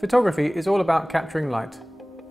Photography is all about capturing light.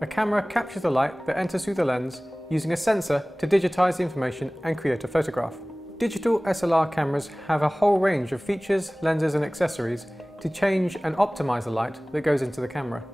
A camera captures the light that enters through the lens using a sensor to digitize the information and create a photograph. Digital SLR cameras have a whole range of features, lenses and accessories to change and optimize the light that goes into the camera.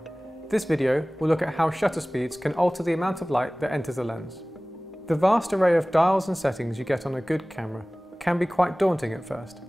This video will look at how shutter speeds can alter the amount of light that enters the lens. The vast array of dials and settings you get on a good camera can be quite daunting at first.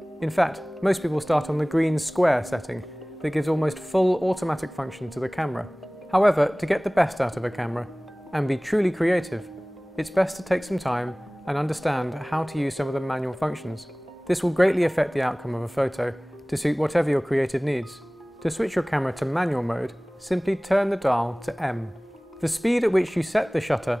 In fact, most people start on the green square setting that gives almost full automatic function to the camera. However, to get the best out of a camera and be truly creative, it's best to take some time and understand how to use some of the manual functions. This will greatly affect the outcome of a photo to suit whatever your creative needs. To switch your camera to manual mode, simply turn the dial to M. The speed at which you set the shutter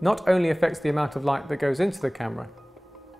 not only affects the amount of light that goes into the camera,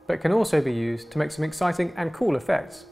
but can also be used to make some exciting and cool effects.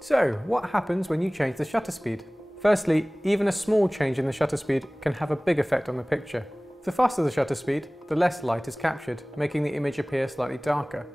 So, what happens when you change the shutter speed? Firstly, even a small change in the shutter speed can have a big effect on the picture. The faster the shutter speed, the less light is captured, making the image appear slightly darker.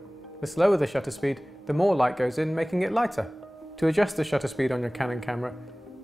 The slower the shutter speed, the more light goes in, making it lighter. To adjust the shutter speed on your Canon camera,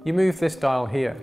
you move this dial here.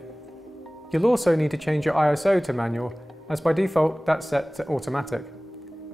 You'll also need to change your ISO to manual, as by default that's set to automatic.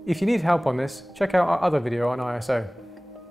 If you need help on this, check out our other video on ISO.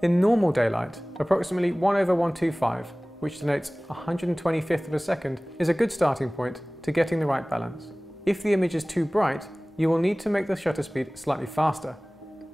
In normal daylight, approximately 1 over 125, which denotes 125th of a second, is a good starting point to getting the right balance. If the image is too bright, you will need to make the shutter speed slightly faster.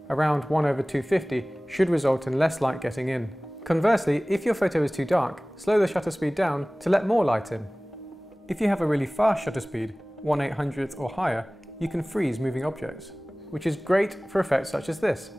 Around 1 over 250 should result in less light getting in. Conversely, if your photo is too dark, slow the shutter speed down to let more light in. If you have a really fast shutter speed, 1 800th or higher, you can freeze moving objects, which is great for effects such as this.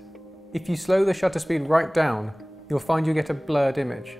If you slow the shutter speed right down, you'll find you get a blurred image.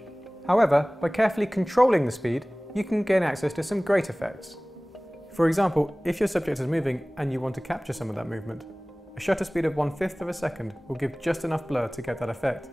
However, by carefully controlling the speed, you can gain access to some great effects. For example, if your subject is moving and you want to capture some of that movement, a shutter speed of one-fifth of a second will give just enough blur to get that effect.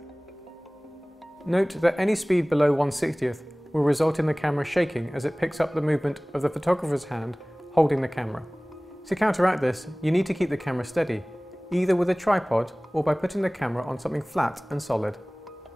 Note that any speed below 1 60th will result in the camera shaking as it picks up the movement of the photographer's hand holding the camera. To counteract this, you need to keep the camera steady either with a tripod or by putting the camera on something flat and solid.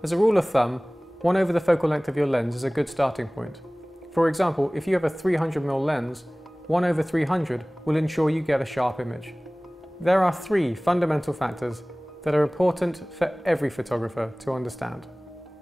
As a rule of thumb, 1 over the focal length of your lens is a good starting point. For example, if you have a 300mm lens, 1 over 300 will ensure you get a sharp image. There are three fundamental factors that are important for every photographer to understand,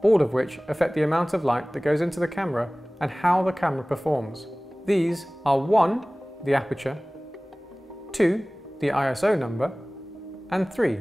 all of which affect the amount of light that goes into the camera and how the camera performs. These are 1. the aperture, 2. the ISO number, and 3.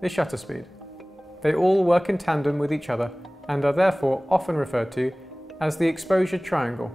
The shutter speed. They all work in tandem with each other and are therefore often referred to as the exposure triangle.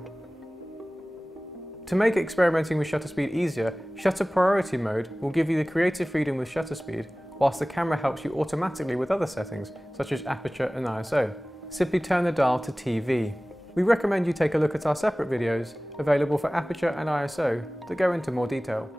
To make experimenting with shutter speed easier, shutter priority mode will give you the creative freedom with shutter speed, whilst the camera helps you automatically with other settings, such as aperture and ISO. Simply turn the dial to TV. We recommend you take a look at our separate videos available for aperture and ISO that go into more detail.